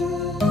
嗯。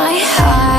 My heart